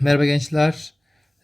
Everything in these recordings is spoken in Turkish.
Merhaba gençler.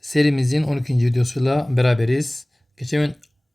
Serimizin 12. videosuyla beraberiz. Geçen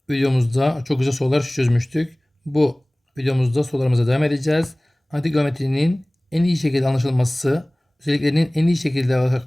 videomuzda çok güzel sorular çözmüştük. Bu videomuzda sorularımıza devam edeceğiz. Analitik geometrinin en iyi şekilde anlaşılması, özelliklerinin en iyi şekilde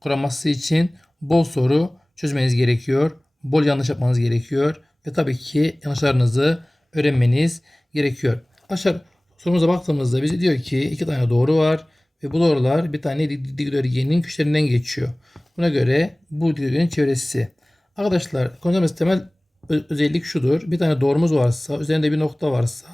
kuranması için bol soru çözmeniz gerekiyor. Bol yanlış yapmanız gerekiyor. Ve tabii ki yanlışlarınızı öğrenmeniz gerekiyor. Aşağı sorumuza baktığımızda bize diyor ki iki tane doğru var. Ve bu doğrular bir tane dikdörtgenin köşelerinden geçiyor. Buna göre bu dikdörtgenin çevresi. Arkadaşlar konuşmamız temel özellik şudur. Bir tane doğrumuz varsa, üzerinde bir nokta varsa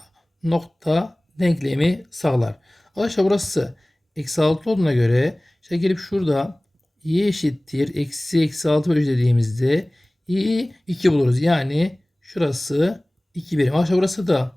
nokta denklemi sağlar. Arkadaşlar burası eksi 6 olduğuna göre işte gelip şurada y eşittir eksi eksi 6 bölü dediğimizde y'yi 2 buluruz. Yani şurası 2 birim. Arkadaşlar burası da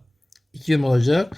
2 birim olacak.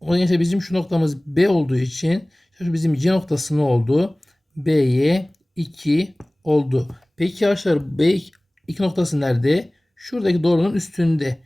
O yüzden bizim şu noktamız B olduğu için bizim C noktası ne oldu? B'ye 2 oldu. Peki arkadaşlar B 2 noktası nerede? Şuradaki doğrunun üstünde.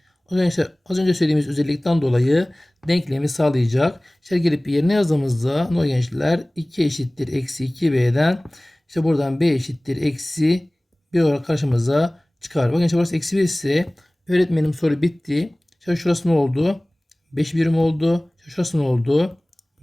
İşte az önce söylediğimiz özellikten dolayı denklemi sağlayacak. İşte gelip yerine yazdığımızda ne gençler? 2 eşittir eksi 2B'den işte buradan B eşittir eksi 1 olarak karşımıza çıkar. Bakın işte burası eksi 1 ise öğretmenim soru bitti. İşte şurası ne oldu? 5 birim oldu. Şurası ne oldu?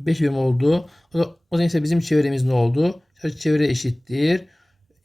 5 birim oldu. O, da, o zaman ise bizim çevremiz ne oldu? Çevre eşittir.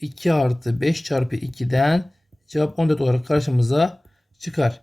2 artı 5 çarpı 2'den cevap 14 olarak karşımıza çıkar.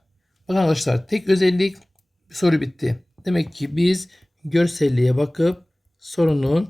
Bakın arkadaşlar tek özellik soru bitti. Demek ki biz görselliğe bakıp sorunun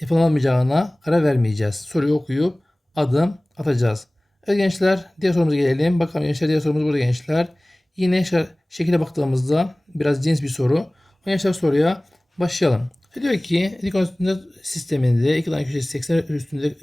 yapılamayacağına karar vermeyeceğiz. Soruyu okuyup adım atacağız. Evet gençler diğer sorumuza gelelim. Bakalım gençler diğer sorumuz burada gençler. Yine şekilde baktığımızda biraz cins bir soru. Gençler soruya başlayalım. Diyor ki koordinat sisteminde iki tane köşesi 80 üstünde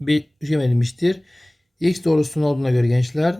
bir üçgen verilmiştir. X doğrusunun olduğuna göre gençler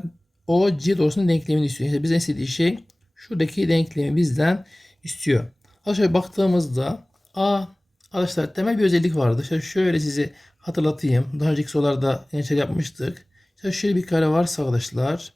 o C doğrusunun denklemini istiyor. İşte bizden istediği şey şuradaki denklemi bizden istiyor. Arkadaşlar baktığımızda A arkadaşlar temel bir özellik vardı. İşte şöyle size hatırlatayım. Daha önceki sorularda gençler yapmıştık. İşte şöyle bir kare varsa arkadaşlar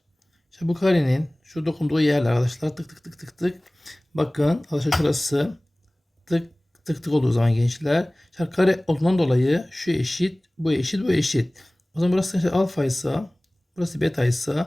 işte bu karenin şu dokunduğu yerler arkadaşlar tık tık tık tık tık. Bakın arkadaşlar şurası tık tık tık olduğu zaman gençler. İşte kare olduğundan dolayı şu eşit, bu eşit, bu eşit. O zaman burası işte alfa ise, burası beta ise,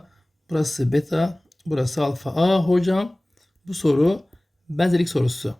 burası beta, burası alfa. Aa hocam bu soru benzerlik sorusu.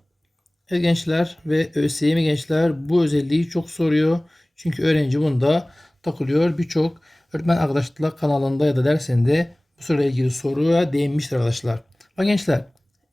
Evet gençler ve ÖSYM gençler bu özelliği çok soruyor. Çünkü öğrenci bunda takılıyor. Birçok öğretmen arkadaşlar kanalında ya da dersinde bu soruyla ilgili soruya değinmiştir arkadaşlar. Bak gençler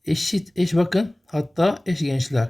eşit eş bakın hatta eş gençler.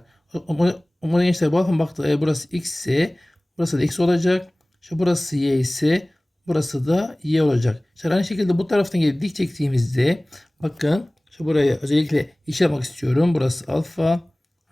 Umarım gençler alfam baktı e, burası x ise burası da x olacak. İşte burası y ise burası da y olacak. İşte aynı şekilde bu taraftan gelip dik çektiğimizde bakın işte buraya özellikle iş istiyorum. Burası alfa,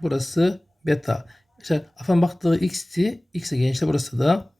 burası beta. İşte alfam baktığı x'ti. X'e gençler burası da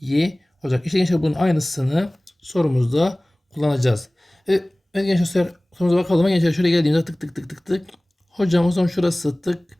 y olacak. İşte gençler bunun aynısını sorumuzda kullanacağız. Evet, evet gençler sorumuza bakalım. Gençler şöyle geldiğimizde tık tık tık tık tık. Hocam o zaman şurası tık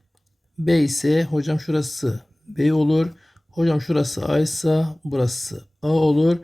B ise hocam şurası B olur. Hocam şurası A ise burası A olur.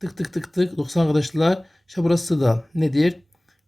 Tık tık tık tık 90 arkadaşlar. İşte burası da nedir?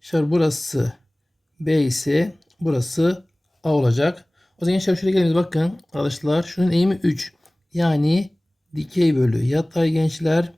İşte burası B ise burası A olacak. O zaman gençler şöyle geliniz bakın arkadaşlar. Şunun eğimi 3. Yani dikey bölü yatay gençler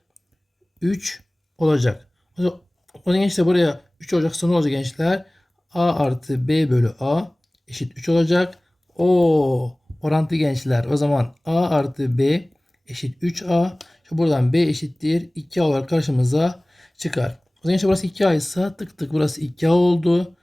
3 olacak. O zaman, o zaman gençler buraya 3 olacaksa ne olacak gençler? A artı B bölü A eşit 3 olacak. O orantı gençler. O zaman A artı B eşit 3A. İşte buradan B eşittir 2A olarak karşımıza çıkar. O zaman işte burası 2A ise tık tık burası 2A oldu.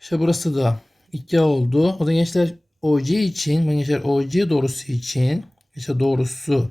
İşte burası da 2A oldu. O zaman gençler OC için, gençler OC doğrusu için, işte doğrusu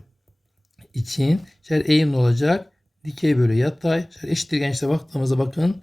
için işte eğim ne olacak? Dikey bölü yatay. İşte eşittir gençler baktığımızda bakın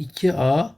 2A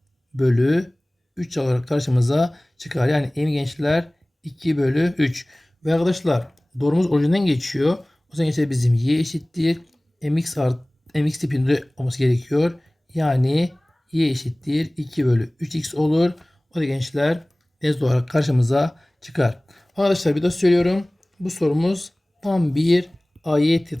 bölü 3 olarak karşımıza çıkar. Yani en gençler 2 bölü 3. Ve arkadaşlar doğrumuz orijinden geçiyor. O zaman gençler bizim y eşittir. mx art mx tipinde olması gerekiyor. Yani y eşittir 2 bölü 3x olur. O da gençler ez olarak karşımıza çıkar. Arkadaşlar bir daha söylüyorum. Bu sorumuz tam bir ayet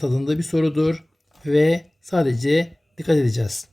tadında bir sorudur. Ve sadece dikkat edeceğiz.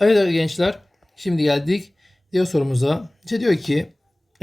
Evet gençler şimdi geldik diğer sorumuza. İşte diyor ki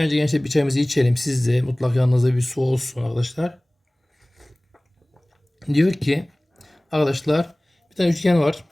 önce gençler bir çayımızı içelim. Siz de mutlak yanınızda bir su olsun arkadaşlar. Diyor ki arkadaşlar bir tane üçgen var.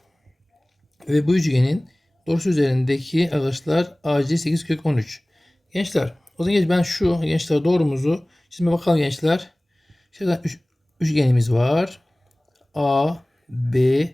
Ve bu üçgenin doğrusu üzerindeki arkadaşlar AC 8 kök 13. Gençler o zaman geç ben şu gençler doğrumuzu şimdi bakalım gençler. Şurada üç, üçgenimiz var. A, B,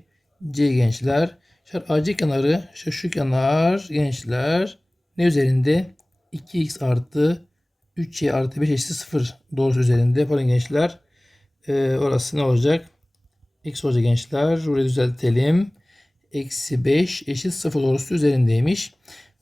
C gençler. Şu AC kenarı şu, şu kenar gençler ne üzerinde? 2x artı 3y artı 5 eşit 0 doğrusu üzerinde. Pardon gençler. Ee, orası ne olacak? X olacak gençler. Burayı düzeltelim. Eksi 5 eşit 0 doğrusu üzerindeymiş.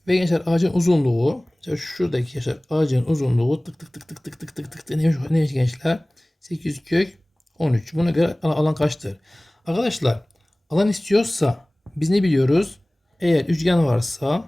Ve gençler ağacın uzunluğu şuradaki gençler ağacın uzunluğu tık tık tık tık tık tık tık tık neymiş, neymiş gençler? 800 kök 13. Buna göre alan kaçtır? Arkadaşlar alan istiyorsa biz ne biliyoruz? Eğer üçgen varsa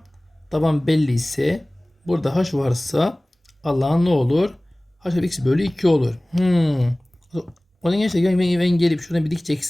taban belli ise burada h varsa alan ne olur? h of x bölü 2 olur. Hmm. O zaman gençler ben, ben gelip şuradan bir dik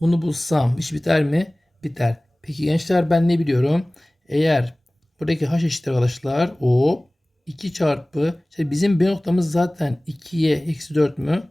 bunu bulsam iş biter mi? Biter. Peki gençler ben ne biliyorum? Eğer buradaki h eşittir arkadaşlar o 2 çarpı işte bizim B noktamız zaten 2'ye eksi 4 mü?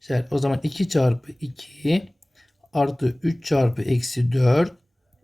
İşte o zaman 2 çarpı 2 artı 3 çarpı eksi 4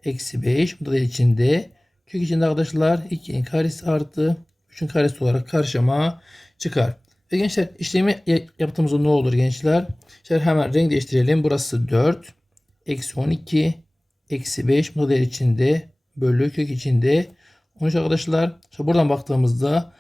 eksi 5 bu da içinde kök içinde arkadaşlar 2'nin karesi artı 3'ün karesi olarak karşıma çıkar. Ve gençler işlemi yaptığımızda ne olur gençler? İşte hemen renk değiştirelim. Burası 4 eksi 12 eksi 5 model içinde bölü kök içinde 13 arkadaşlar. İşte buradan baktığımızda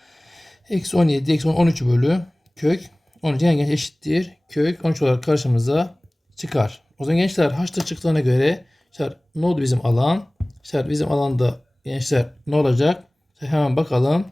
eksi 17 eksi 13 bölü kök 13 yani eşittir kök 13 olarak karşımıza çıkar. O zaman gençler h'ta çıktığına göre işte ne oldu bizim alan? İşte bizim alanda gençler ne olacak? Hemen bakalım.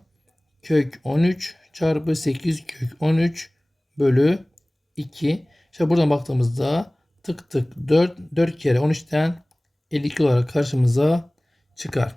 Kök 13 çarpı 8 kök 13 bölü 2. İşte buradan baktığımızda tık tık 4 4 kere 13'ten 52 olarak karşımıza çıkar.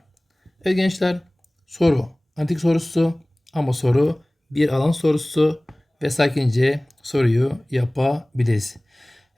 Evet gençler soru antik sorusu ama soru bir alan sorusu ve sakince soruyu yapabiliriz.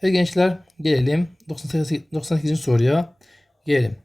Evet gençler gelelim 98. 98. soruya gelelim.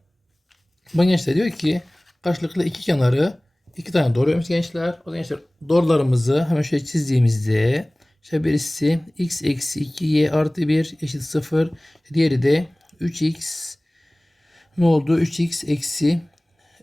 Bu gençler diyor ki karşılıklı iki kenarı iki tane doğru vermiş gençler. O gençler doğrularımızı hemen şöyle çizdiğimizde işte birisi x eksi 2y artı 1 eşit 0. Diğeri de 3x ne oldu? 3x eksi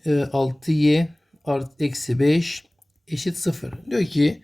6y artı eksi 5 eşit 0. Diyor ki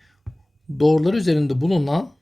doğrular üzerinde bulunan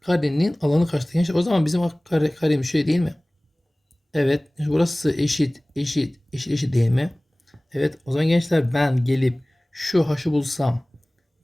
karenin alanı kaçtı gençler? O zaman bizim kare, karemiz şey değil mi? Evet. Burası eşit, eşit, eşit, eşit değil mi? Evet. O zaman gençler ben gelip şu h'ı bulsam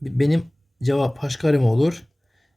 benim cevap h kare olur?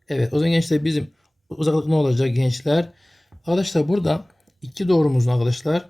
Evet. O zaman gençler bizim uzaklık ne olacak gençler? Arkadaşlar burada iki doğrumuzun arkadaşlar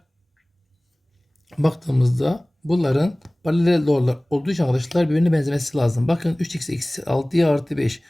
baktığımızda bunların paralel doğrular olduğu için arkadaşlar birbirine benzemesi lazım. Bakın 3x eksi 6y artı 5.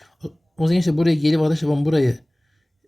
O zaman işte buraya gelip arkadaşlar ben burayı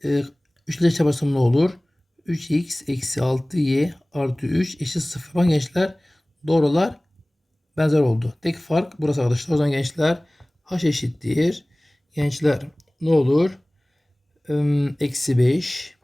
e, 3 ile çarparsam ne olur? 3x eksi 6y artı 3 eşit 0. Bakın gençler doğrular benzer oldu. Tek fark burası arkadaşlar. O zaman gençler h eşittir. Gençler ne olur? Eksi 5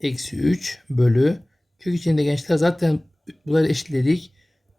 eksi 3 bölü kök içinde gençler zaten bunları eşitledik.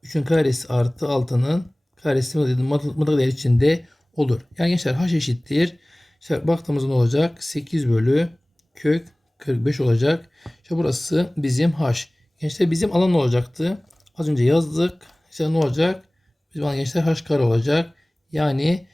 3'ün karesi artı 6'nın karesi mutlak değer içinde olur. Yani gençler h eşittir. İşte baktığımızda ne olacak? 8 bölü kök 45 olacak. İşte burası bizim h. Gençler bizim alan olacaktı? Az önce yazdık. İşte ne olacak? Bizim alan gençler h kare olacak. Yani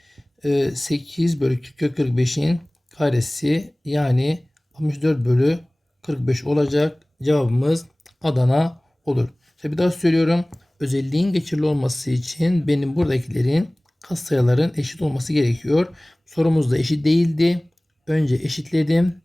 8 e, bölü kök 45'in karesi yani 64 bölü 45 olacak. Cevabımız Adana olur. İşte bir daha söylüyorum. Özelliğin geçerli olması için benim buradakilerin katsayıların eşit olması gerekiyor. Sorumuz da eşit değildi. Önce eşitledim.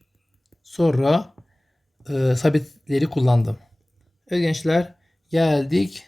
Sonra e, sabitleri kullandım. Evet gençler geldik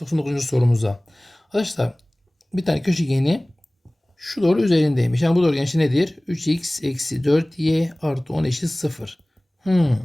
99. sorumuza. Arkadaşlar bir tane köşegeni şu doğru üzerindeymiş. Yani bu doğru gençler nedir? 3x eksi 4y artı 10 eşit 0. Hmm.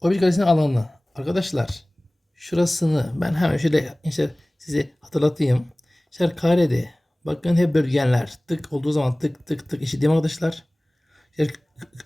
O bir karesinin alanı. Arkadaşlar şurasını ben hemen şöyle gençler size hatırlatayım. İşte karede bakın hep bölgenler tık olduğu zaman tık tık tık eşit değil mi arkadaşlar? İşte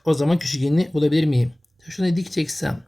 o zaman köşegenini bulabilir miyim? İşte şunu dik çeksem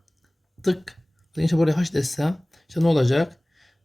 tık işte buraya h desem işte ne olacak?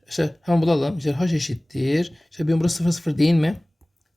İşte hemen bulalım. İşte h eşittir. İşte benim burası 0 0 değil mi?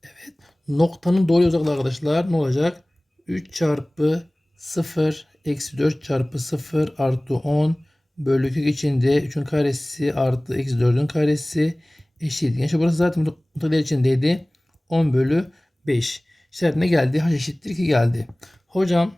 Evet. Noktanın doğru uzaklığı arkadaşlar ne olacak? 3 çarpı 0 eksi 4 çarpı 0 artı 10 bölü kök içinde 3'ün karesi artı eksi 4'ün karesi eşit. Gençler burası zaten mutlaka içindeydi. 10 bölü 5. İşte ne geldi? H eşittir 2 geldi. Hocam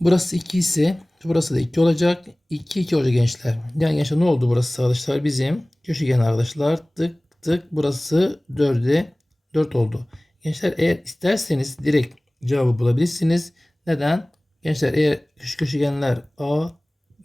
burası 2 ise burası da 2 olacak. 2 2 olacak gençler. Yani gençler ne oldu burası arkadaşlar? Bizim köşegen arkadaşlar tık tık burası 4'e 4 oldu. Gençler eğer isterseniz direkt cevabı bulabilirsiniz. Neden? Gençler eğer şu köşegenler A,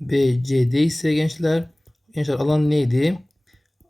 B, C, D ise gençler gençler alan neydi?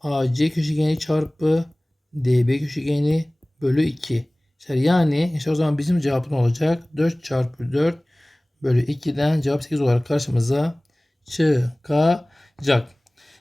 AC köşegeni çarpı DB köşegeni bölü 2. Yani işte o zaman bizim cevap ne olacak? 4 çarpı 4 bölü 2'den cevap 8 olarak karşımıza çıkacak.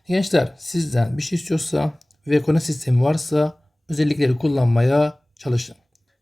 Gençler sizden bir şey istiyorsa ve konu sistemi varsa özellikleri kullanmaya çalışın.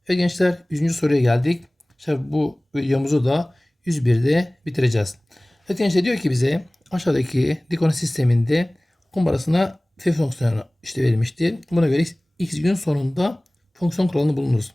Ve gençler 100. soruya geldik. İşte bu videomuzu da 101'de bitireceğiz. Evet gençler diyor ki bize aşağıdaki dikone sisteminde kumbarasına f fonksiyonu işte verilmiştir. Buna göre x gün sonunda fonksiyon kuralını bulunuz.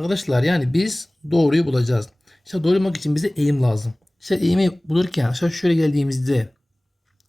Arkadaşlar yani biz doğruyu bulacağız. İşte doğru bulmak için bize eğim lazım. İşte eğimi bulurken aşağı şöyle geldiğimizde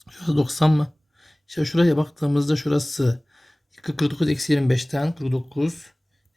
şurası 90 mı? İşte şuraya baktığımızda şurası 49 eksi 25'ten 49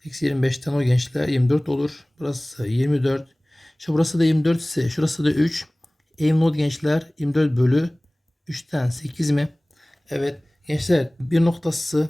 eksi 25'ten o gençler 24 olur. Burası 24. İşte burası da 24 ise şurası da 3. Eğim not gençler 24 bölü 3'ten 8 mi? Evet gençler bir noktası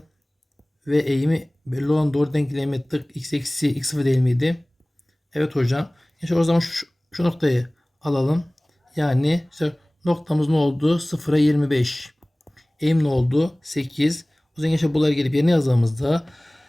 ve eğimi belli olan doğru denklemi tık x eksi x sıfır değil miydi? Evet hocam. Gençler o zaman şu, şu noktayı alalım. Yani işte noktamız ne oldu? 0'a 25. Eğim ne oldu? 8. O zaman gençler bunları gelip yerine yazdığımızda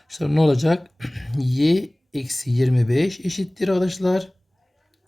işte ne olacak? y eksi 25 eşittir arkadaşlar.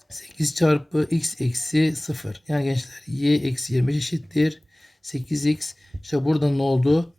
8 çarpı x eksi 0. Yani gençler y eksi 25 eşittir. 8x. İşte burada ne oldu?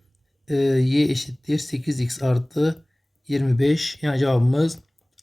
Ee, y eşittir 8x artı 25. Yani cevabımız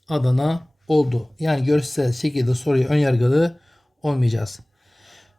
Adana oldu. Yani görsel şekilde soruya ön yargılı olmayacağız.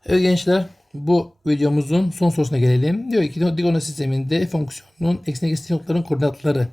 Evet gençler bu videomuzun son sorusuna gelelim. Diyor ki Diagonal sisteminde f fonksiyonunun ekseni kestiği noktaların koordinatları.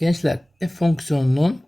Gençler f fonksiyonunun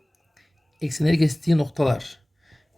eksenleri kestiği noktalar.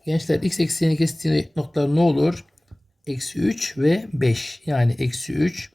Gençler x eksenini kestiği noktalar ne olur? Eksi 3 ve 5. Yani eksi 3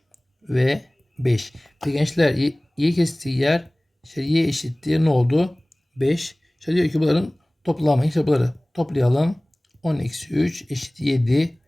ve 5. Ve gençler y, y kestiği yer işte y eşittir ne oldu? 5. İşte diyor ki bunların toplamı. İşte bunları toplayalım. 10 eksi 3 eşit 7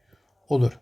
olur.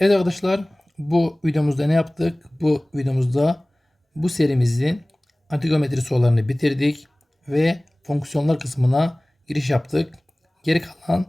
Evet arkadaşlar bu videomuzda ne yaptık? Bu videomuzda bu serimizin antigeometri sorularını bitirdik ve fonksiyonlar kısmına giriş yaptık. Geri kalan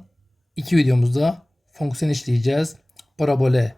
iki videomuzda fonksiyon işleyeceğiz. Parabole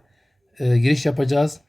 e, giriş yapacağız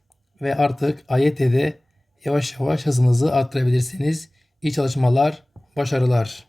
ve artık AYT'de yavaş yavaş hızınızı arttırabilirsiniz. İyi çalışmalar, başarılar.